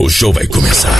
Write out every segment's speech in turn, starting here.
O show vai começar.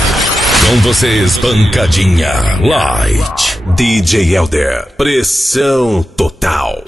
Com vocês, Pancadinha Light. DJ Elder. Pressão total.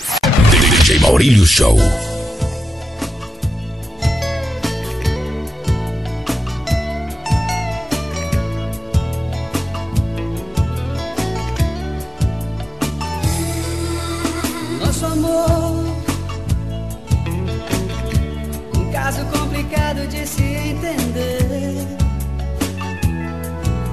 DJ Maurílio Show.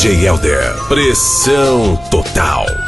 DJ Elder. Pressão total.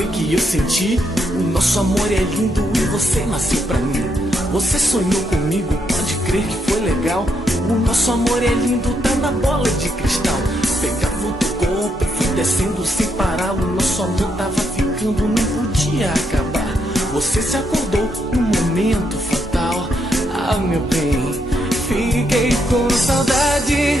Você nasceu pra mim. Você sonhou comigo, pode crer que foi legal. O nosso amor é lindo, tá na bola de cristal. Pegava o teu corpo, fui descendo sem parar. O nosso amor tava ficando, não podia acabar. Você se acordou num momento fatal. Ah, meu bem, fiquei com saudade.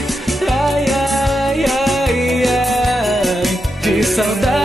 Ai, ai, ai, ai. De saudade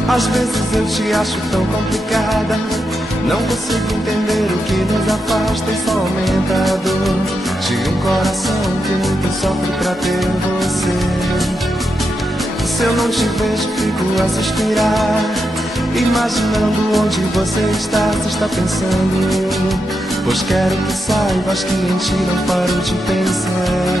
pensando. Pois quero que saibas que em ti não paro de pensar.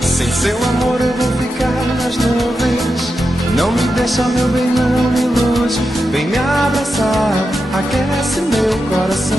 Sem seu amor eu vou ficar nas nuvens. Não me deixa, meu bem, não me ilude. Vem me abraçar, aquece meu coração.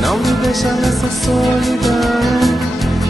Não me deixa nessa solidão.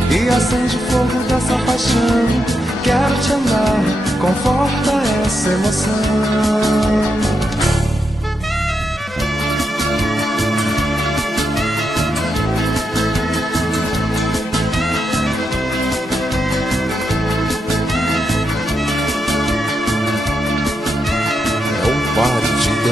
E acende o fogo dessa paixão. Quero te amar, conforta essa emoção.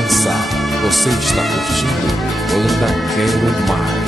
Você está curtindo? Eu ainda quero mais.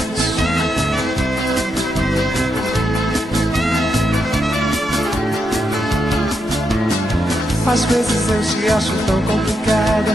Às vezes eu te acho tão complicada.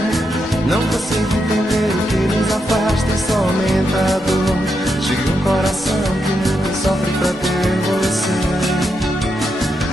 Não consigo entender o que nos afasta e só aumenta a dor de um coração que muito sofre pra ter você.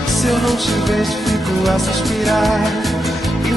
Se eu não te vejo, fico a suspirar.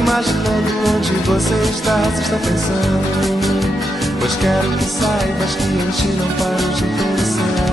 Imaginando onde você está, se está pensando. Pois quero que saibas que em ti não paro de pensar.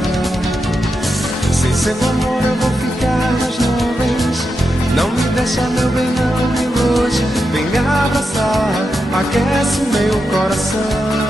Sem seu amor eu vou ficar nas nuvens. Não me deixa, meu bem, não me ilude. Vem me abraçar, aquece meu coração.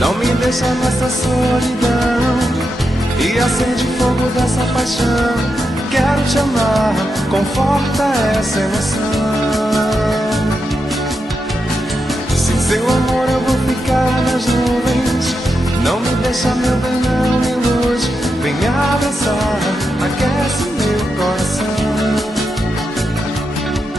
Não me deixa nessa solidão E acende o fogo dessa paixão Quero te amar, conforta essa emoção. Sem seu amor eu vou ficar nas nuvens. Não me deixa, meu bem, não me ilude. Vem abraçar, aquece meu coração.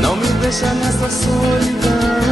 Não me deixa nessa solidão.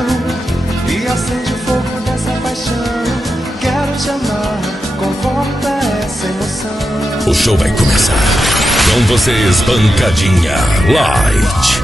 E acende o fogo dessa paixão. Quero te amar, conforta essa emoção. O show vai começar. Com vocês, Pancadinha Light.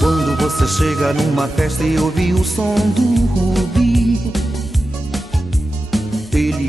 Quando você chega numa festa e ouve o som do Rubi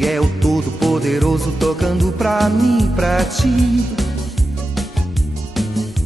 É o todo-poderoso tocando pra mim, pra ti.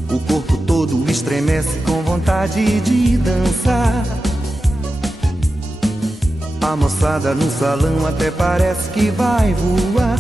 O corpo todo estremece com vontade de dançar. A moçada no salão até parece que vai voar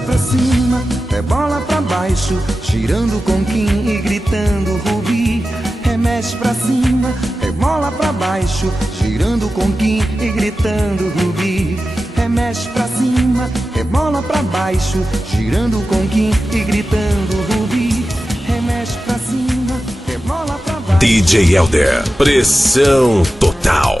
baixo Girando com Kim e gritando rubi Remexe pra cima, rebola pra baixo Girando com Kim e gritando rubi Remexe pra cima, rebola pra baixo DJ Elder. Pressão total.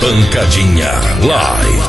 Pancadinha Light.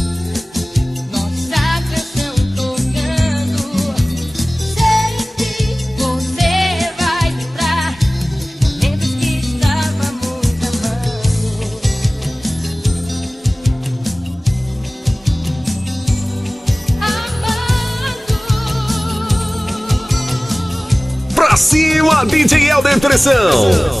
DJ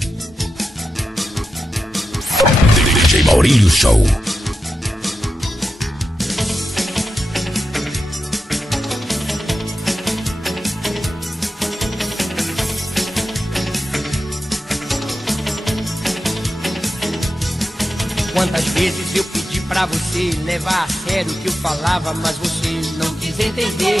vezes eu pedi pra você levar a sério o que eu falava, mas você não quis entender.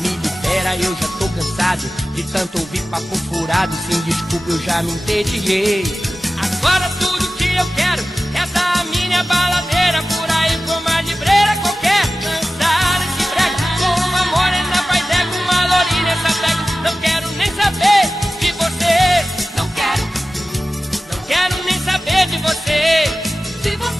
Me libera, eu já tô cansado de tanto ouvir papo furado. Sem desculpa, eu já me entediei.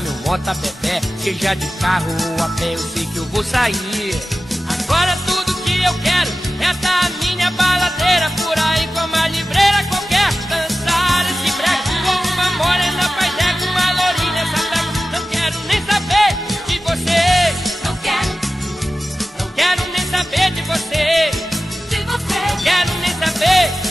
meu mota bebê, seja de carro ou a pé, eu sei que eu vou sair.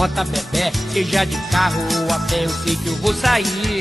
bota bebê, seja de carro ou a pé, eu sei que eu vou sair.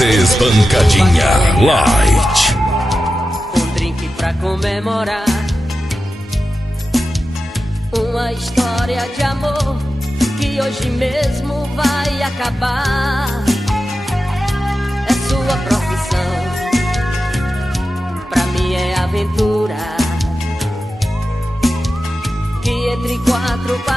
Com vocês,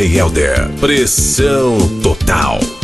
DJ. Pressão total.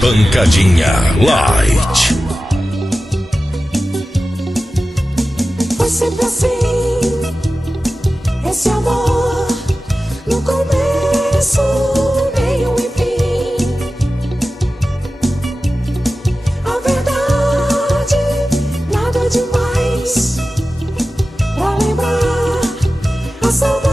Pancadinha Light.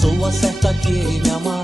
pessoa certa que me amar.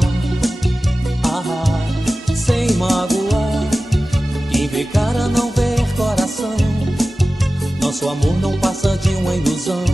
Ah, sem magoar. Quem vê cara não vê coração. Nosso amor não passa de uma ilusão.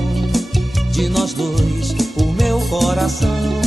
De nós dois, o meu coração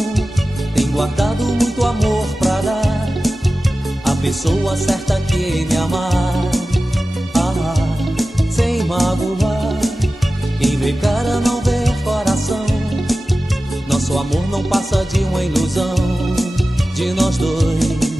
tem guardado muito amor pra dar. A pessoa certa que me amar. Ah, sem magoar. Quem vê cara não vê o amor não passa de uma ilusão de nós dois.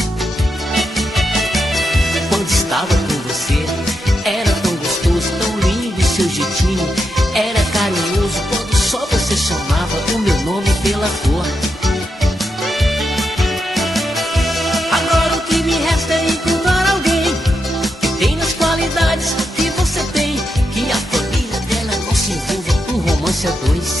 Notícia 2.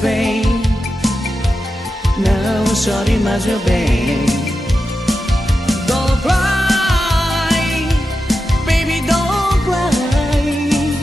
bem. Não chore mais, meu bem. Don't cry, baby, don't cry.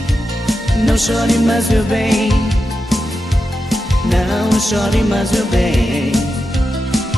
Não chore mais, meu bem. Não chore mais, meu bem.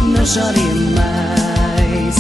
Não chore mais.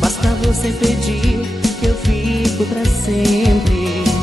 Basta você pedir que eu fico pra sempre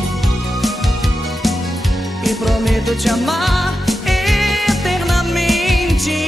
e prometo te amar eternamente.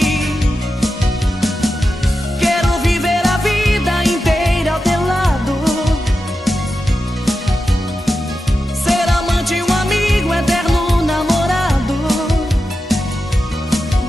Quero viver a vida inteira ao teu lado. Ser amante, um amigo, eterno namorado.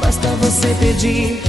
Basta você pedir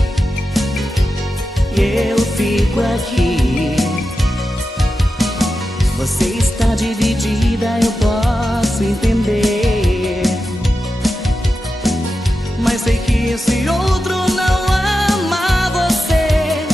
e eu fico aqui. Você está dividida, eu posso entender. Mas sei que esse outro não ama você.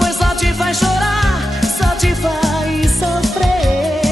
Pois só te faz chorar, só te faz sofrer.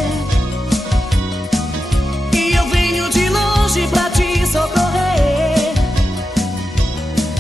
E eu venho de longe pra te socorrer.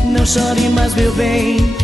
Não chore mais, meu bem.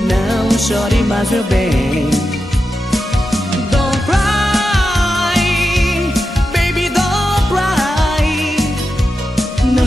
Não chore mais, meu bem.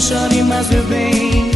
chore mais, meu bem.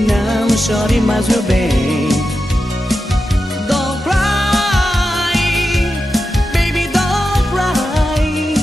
Não chore mais, meu bem. Don't cry, baby, don't cry.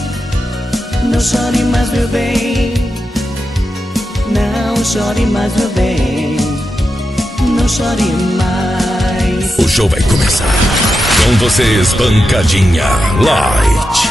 Não chore mais, meu bem. Não chore mais, meu bem. Não chore mais. O show vai começar. Com vocês, Bancadinha Light.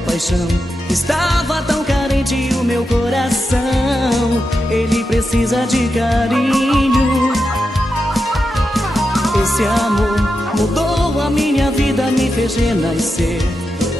paixão. Estava tão carente o meu coração. Ele precisa de carinho. Esse amor mudou a minha vida, me fez renascer.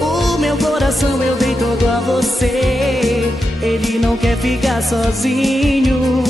O meu coração eu dei todo a você. Ele não quer ficar sozinho.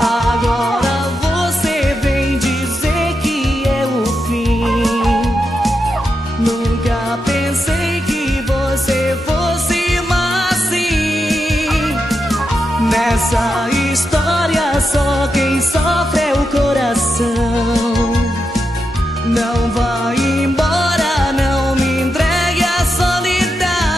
Agora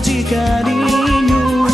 de carinho.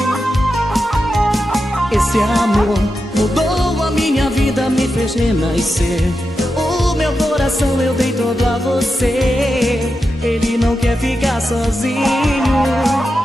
Esse amor mudou a minha vida, me fez renascer. O meu coração eu dei todo a você. Ele não quer ficar sozinho.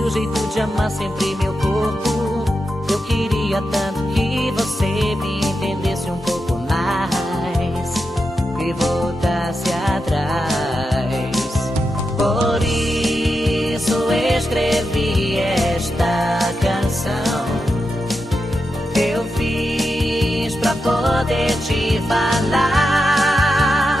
Falar.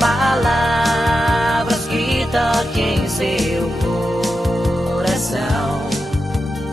Palavras que toquem seu coração.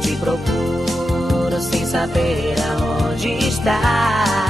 Te procuro sem saber aonde estás.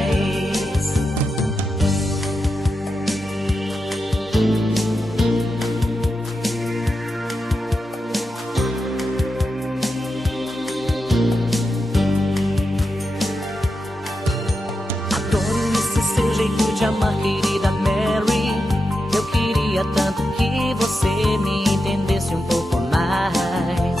Me entendesse um pouco mais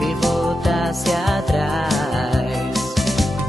e voltasse atrás.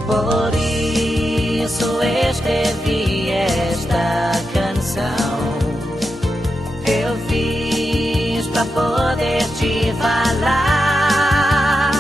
Por isso escrevi esta canção. Eu fiz pra poder te falar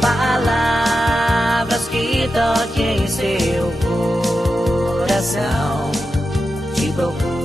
palavras que toquem seu coração. Te procuro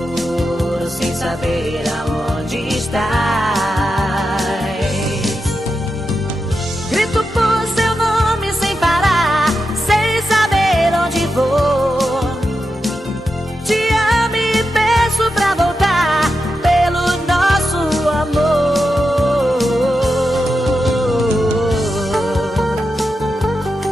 saber aonde estás.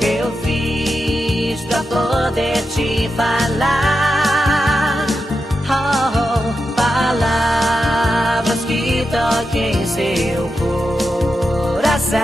Que eu fiz pra poder te falar. Oh, palavras que toquem seu coração.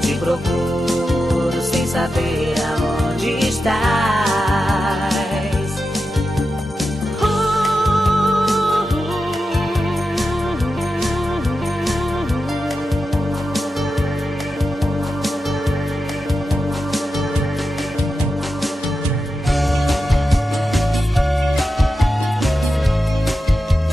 Te procuro sem saber aonde estás.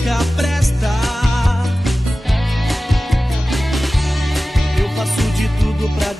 Nunca presta. Eu faço de tudo pra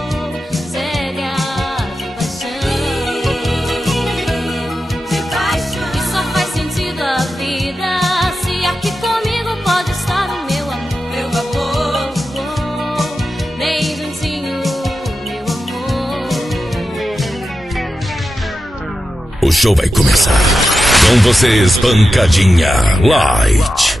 Pancadinha Light.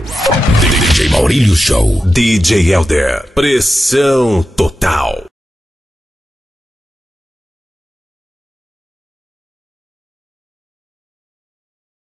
DJ Maurílio Show. DJ Elder. Pressão total.